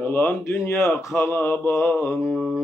Yalan dünya kalabalık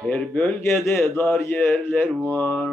Her bölgede dar yerler var.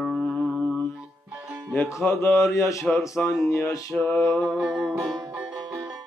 Ne kadar yaşarsan yaşa.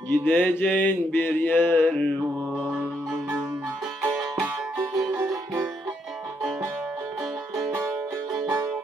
Gideceğin bir yer var.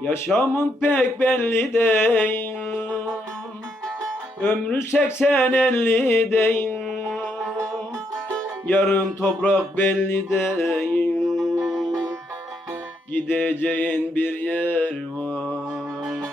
Yaşamın pek belli değil Ömrü seksen elli değil Yarın toprak belli değil Gideceğin bir yer var.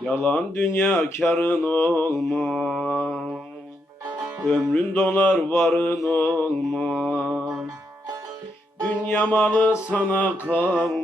Yalan dünya karın olmaz. Ömrün dolar varın olmaz Dünya malı sana kalmaz.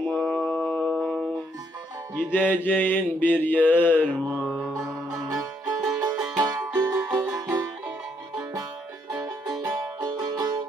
Gideceğin bir yer var.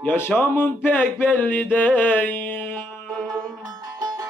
Yaşamın pek belli değil.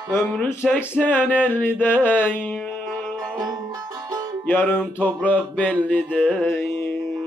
Ömrün seksen elli değil. Yarın toprak belli değil.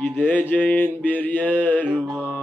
Gideceğin bir yer var